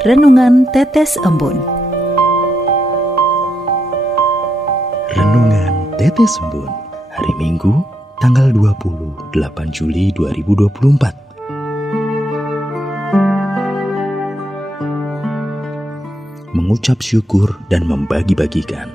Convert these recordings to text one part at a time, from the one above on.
Renungan Tetes Embun. Renungan Tetes Embun Hari Minggu tanggal 28 Juli 2024 Mengucap syukur dan membagi-bagikan.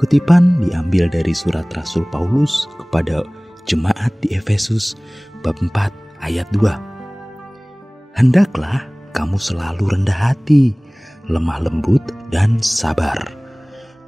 Kutipan diambil dari surat Rasul Paulus kepada jemaat di Efesus bab 4 ayat 2 Hendaklah kamu selalu rendah hati, lemah lembut, dan sabar.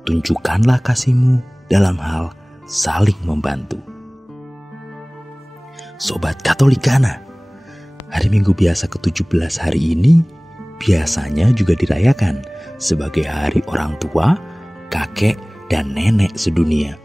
Tunjukkanlah kasihmu dalam hal saling membantu. Sobat Katolikana, hari Minggu biasa ke-17 hari ini biasanya juga dirayakan sebagai hari orang tua, kakek, dan nenek sedunia.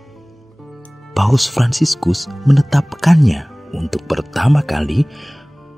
Paus Fransiskus menetapkannya untuk pertama kali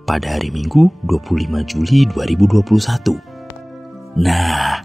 pada hari Minggu 25 Juli 2021. Nah,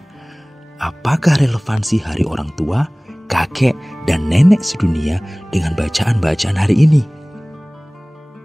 apakah relevansi hari orang tua, kakek, dan nenek sedunia dengan bacaan-bacaan hari ini?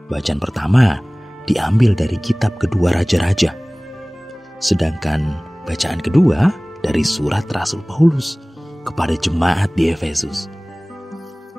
Bacaan pertama diambil dari kitab kedua Raja-Raja. Sedangkan bacaan kedua dari surat Rasul Paulus kepada jemaat di Efesus.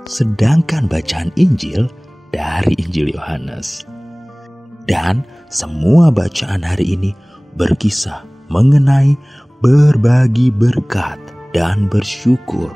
Sedangkan bacaan Injil dari Injil Yohanes. Dan semua bacaan hari ini berkisah mengenai berbagi berkat dan bersyukur.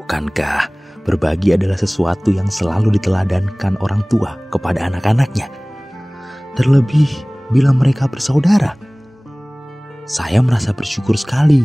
Bukankah berbagi adalah sesuatu yang selalu diteladankan orang tua kepada anak-anaknya? Terlebih bila mereka bersaudara. Saya merasa bersyukur sekali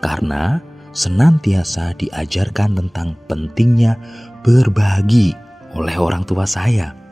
karena senantiasa diajarkan tentang pentingnya berbagi oleh orang tua saya.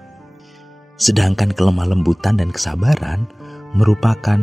Sedangkan kelemah lembutan dan kesabaran merupakan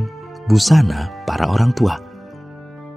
busana para orang tua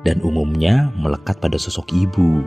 dan umumnya melekat pada sosok ibu.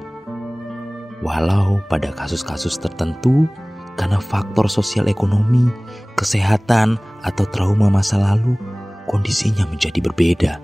Walau pada kasus-kasus tertentu karena faktor sosial ekonomi, kesehatan, atau trauma masa lalu, kondisinya menjadi berbeda.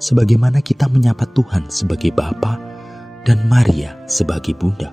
Sebagaimana kita menyapa Tuhan sebagai Bapa dan Maria sebagai Bunda.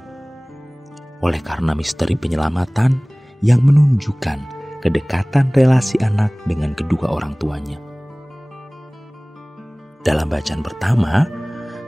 Oleh karena misteri penyelamatan, yang menunjukkan kedekatan relasi anak dengan kedua orang tuanya. Dalam bacaan pertama,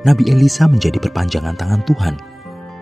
Nabi Elisa menjadi perpanjangan tangan Tuhan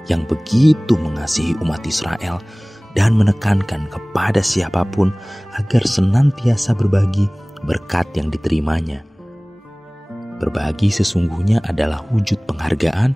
yang begitu mengasihi umat Israel dan menekankan kepada siapa pun agar senantiasa berbagi berkat yang diterimanya. Berbagi sesungguhnya adalah wujud penghargaan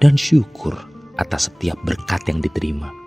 dan syukur atas setiap berkat yang diterima.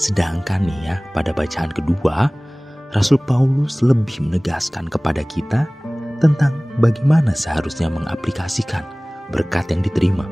Sedangkan nih ya, pada bacaan kedua, Rasul Paulus lebih menegaskan kepada kita tentang bagaimana seharusnya mengaplikasikan berkat yang diterima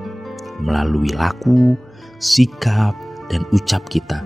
melalui laku, sikap, dan ucap kita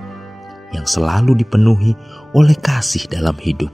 yang selalu dipenuhi oleh kasih dalam hidup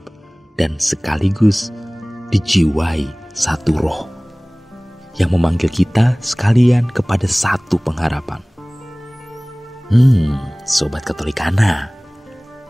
dan sekaligus dijiwai satu roh. Yang memanggil kita sekalian kepada satu pengharapan Hmm, Sobat Katolikana,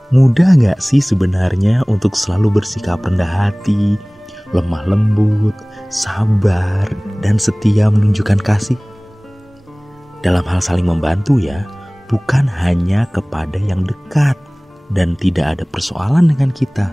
mudah gak sih sebenarnya untuk selalu bersikap rendah hati, lemah lembut, sabar, dan setia menunjukkan kasih? Dalam hal saling membantu ya, bukan hanya kepada yang dekat dan tidak ada persoalan dengan kita.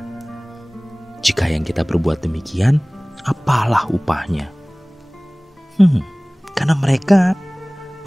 Jika yang kita berbuat demikian, apalah upahnya? Hmm, karena mereka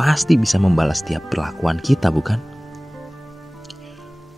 pasti bisa membalas setiap perlakuan kita, bukan?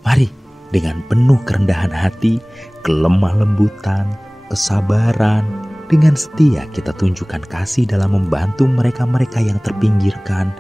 Mari dengan penuh kerendahan hati, kelemah lembutan, kesabaran, dengan setia kita tunjukkan kasih dalam membantu mereka-mereka yang terpinggirkan,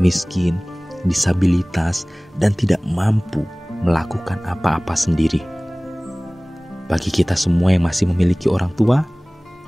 miskin, disabilitas, dan tidak mampu melakukan apa-apa sendiri. Bagi kita semua yang masih memiliki orang tua,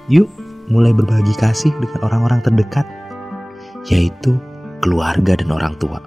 yuk mulai berbagi kasih dengan orang-orang terdekat, yaitu keluarga dan orang tua.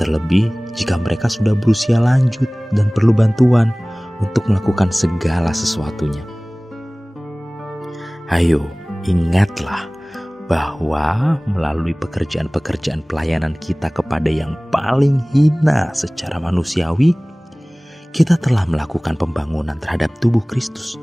Terlebih jika mereka sudah berusia lanjut dan perlu bantuan untuk melakukan segala sesuatunya. Ayo, ingatlah bahwa melalui pekerjaan-pekerjaan pelayanan kita kepada yang paling hina secara manusiawi, kita telah melakukan pembangunan terhadap tubuh Kristus,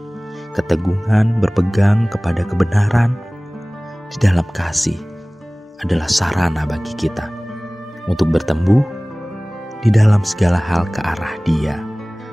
keteguhan berpegang kepada kebenaran di dalam kasih adalah sarana bagi kita untuk bertemu di dalam segala hal ke arah Dia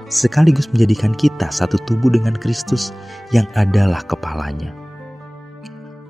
sekaligus menjadikan kita satu tubuh dengan Kristus yang adalah kepalanya.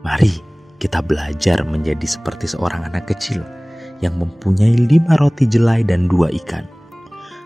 Mari kita belajar menjadi seperti seorang anak kecil yang mempunyai lima roti jelai dan dua ikan.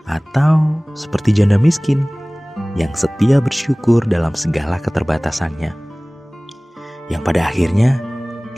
Atau seperti janda miskin yang setia bersyukur dalam segala keterbatasannya. Yang pada akhirnya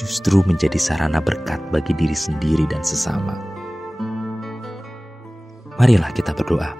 justru menjadi sarana berkat bagi diri sendiri dan sesama. Marilah kita berdoa.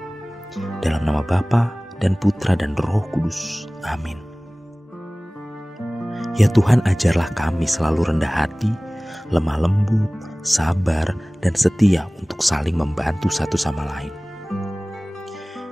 Dalam nama Bapa dan Putra dan Roh Kudus. Amin. Ya Tuhan ajarlah kami selalu rendah hati, lemah lembut, sabar, dan setia untuk saling membantu satu sama lain.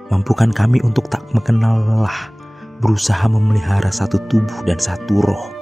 Mampukan kami untuk tak mengenal lelah, berusaha memelihara satu tubuh dan satu roh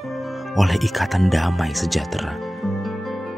oleh ikatan damai sejahtera.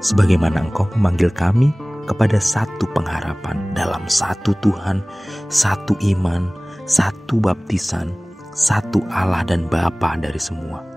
Sebagaimana Engkau memanggil kami kepada satu pengharapan dalam satu Tuhan, satu iman, satu baptisan, satu Allah dan Bapa dari semua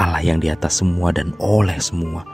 Allah yang di atas semua dan oleh semua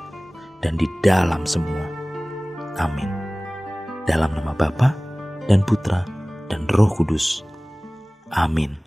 dan di dalam semua. Amin. Dalam nama Bapa dan Putra dan Roh Kudus. Amin.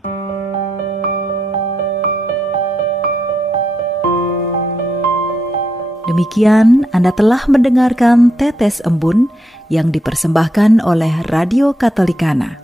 Demikian Anda telah mendengarkan Tetes Embun yang dipersembahkan oleh Radio Katolikana.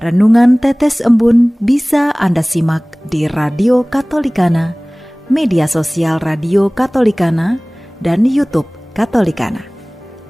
Renungan Tetes Embun bisa Anda simak di Radio Katolikana media sosial Radio Katolikana, dan YouTube Katolikana.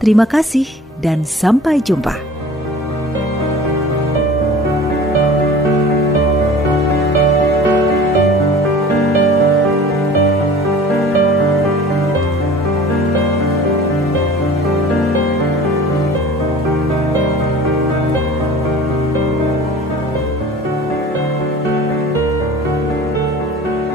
Terima kasih dan sampai jumpa.